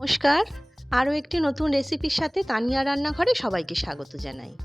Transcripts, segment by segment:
নমস্কার। আরও একটি নতুন রেসিপির সাথে তানিয়া রান্নাঘরে সবাইকে স্বাগত জানাই।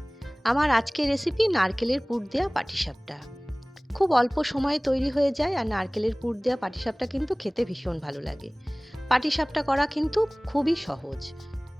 আমার আজকের রেসিপি নারকেলের পুর দেওয়া পাটিসাপটা। খুব অল্প সময়ে তৈরি হয়ে যায় আর নারকেলের পুর দেওয়া পাটিসাপটা কিন্তু খেতে ভীষণ ভালো লাগে। পাটিসাপটা করা কিন্তু খুবই সহজ।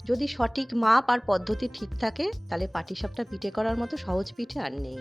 যদি সঠিক মাপ আর পদ্ধতি ঠিক থাকে, তাহলে পাটিসাপটা পিঠে করার মতো সহজ পিঠে আর নেই।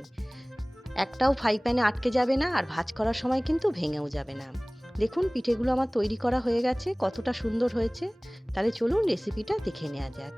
একটাও ফ্রাই প্যানে আটকে যাবে না আর ভাজ করার সময় কিন্তু ভেঙেও যাবে না। দেখুন পিঠেগুলো আমার তৈরি করা হয়ে গেছে, কতটা সুন্দর হয়েছে। তাহলে চলুন রেসিপিটা দেখে নেওয়া যাক।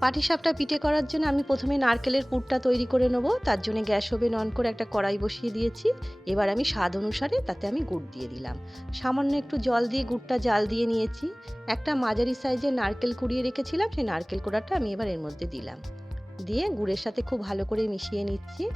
পাটিসাপটা পিঠে করার জন্য আমি প্রথমে নারকেলের পুরটা তৈরি করে নেব। তার জন্য গ্যাস ওভেন অন করে একটা কড়াই বসিয়ে দিয়েছি। এবার আমি স্বাদ অনুসারে তাতে আমি গুড় দিয়ে দিলাম। সামান্য একটু জল দিয়ে গুড়টা জাল দিয়ে নিয়েছি। একটা মাঝারি সাইজের নারকেল কুড়িয়ে রেখেছিলাম। সেই নারকেল কোড়াটা আমি এবার এর মধ্যে দিলাম। দিয়ে গুড়ের সাথে খুব ভালো করে মিশিয়ে নিচ্ছি।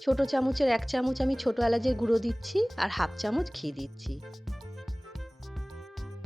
ছোট চামচের এক চামচ আমি ছোট এলাচের গুঁড়ো দিচ্ছি আর হাফ চামচ ঘি দিচ্ছি।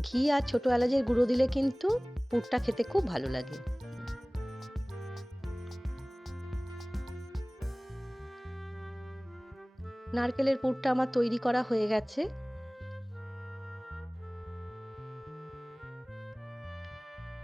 ঘি আর ছোট এলাচের গুঁড়ো দিলে কিন্তু পুরটা খেতে খুব ভালো লাগে। নারকেলের পুরটা আমার তৈরি করা হয়ে গেছে।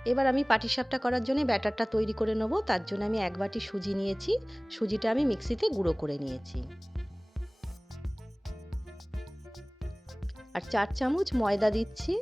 এবার আমি পাটিসাপটা করার জন্য ব্যাটারটা তৈরি করে নেব, তার জন্য আমি এক বাটি সুজি নিয়েছি, সুজিটা আমি মিক্সিতে গুঁড়ো করে নিয়েছি। আর চার চামচ ময়দা দিচ্ছি।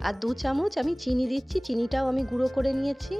আর দু চামচ আমি চিনি দিচ্ছি, চিনিটাও আমি গুঁড়ো করে নিয়েছি।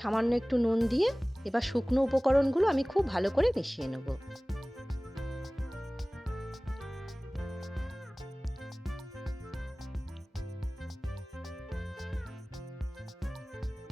সামান্য একটু নুন দিয়ে এবার শুকনো উপকরণগুলো আমি খুব ভালো করে মিশিয়ে নেব।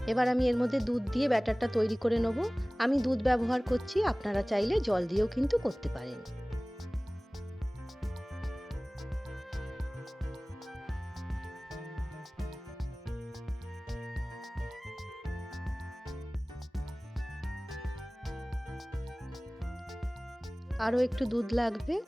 এবার আমি এর মধ্যে দুধ দিয়ে ব্যাটারটা তৈরি করে নেব। আমি দুধ ব্যবহার করছি, আপনারা চাইলে জল দিয়েও কিন্তু করতে পারেন। আরও একটু দুধ লাগবে।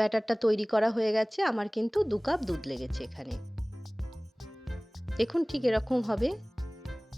ব্যাটারটা তৈরি করা হয়ে গেছে, আমার কিন্তু দু কাপ দুধ লেগেছে এখানে। দেখুন ঠিক এরকম হবে।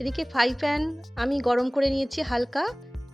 এদিকে ফ্রাই প্যান আমি গরম করে নিয়েছি হালকা,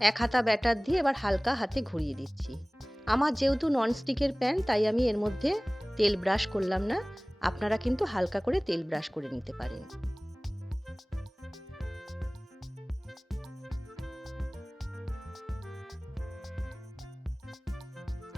এক হাতা ব্যাটার দিয়ে এবার হালকা হাতে ঘুরিয়ে দিচ্ছি। আমার যেহেতু ননস্টিকের প্যান তাই আমি এর মধ্যে তেল ব্রাশ করলাম না। আপনারা কিন্তু হালকা করে তেল ব্রাশ করে নিতে পারেন।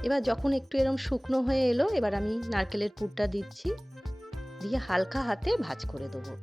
এবার যখন একটু এরম শুকনো হয়ে এলো, এবার আমি নারকেলের পুরটা দিচ্ছি, দিয়ে হালকা হাতে ভাজ করে দেবো।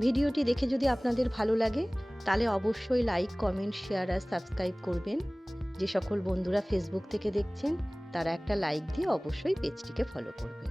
ভিডিওটি দেখে যদি আপনাদের ভালো লাগে, তাহলে অবশ্যই লাইক কমেন্ট শেয়ার আর সাবস্ক্রাইব করবেন। যে সকল বন্ধুরা ফেসবুক থেকে দেখছেন, তারা একটা লাইক দিয়ে অবশ্যই পেজটিকে ফলো করবেন।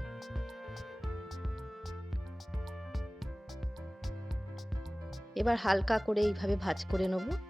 এবার হালকা করে এইভাবে ভাজ করে নেব।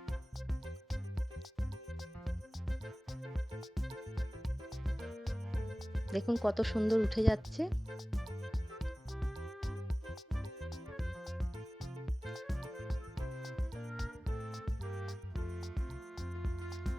দেখুন কত সুন্দর উঠে যাচ্ছে।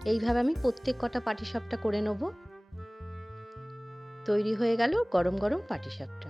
এইভাবে আমি প্রত্যেক কটা পাটিসাপটা করে নেব। তৈরি হয়ে গেল গরম গরম পাটিসাপটা।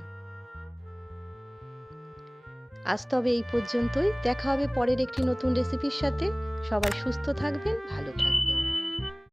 আজ তবে এই পর্যন্তই। দেখা হবে পরের একটি নতুন রেসিপির সাথে। সবাই সুস্থ থাকবেন, ভালো থাকবেন।